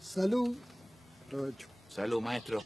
Salud. Provecho. Salud, maestro.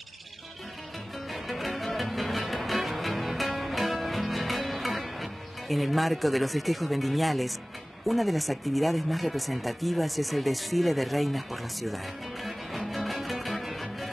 En el marco de los festejos vendimiales, una de las actividades más representativas es el desfile de reinas por la ciudad.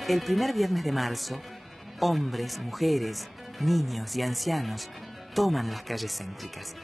El primer viernes de marzo, hombres, mujeres, niños y ancianos toman las calles céntricas.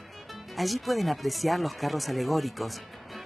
Allí pueden apreciar los carros alegóricos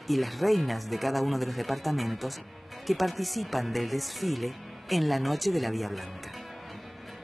y las reinas de cada uno de los departamentos que participan del desfile en la noche de la Vía Blanca.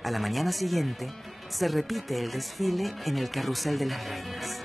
A la mañana siguiente se repite el desfile en el carrusel de las reinas.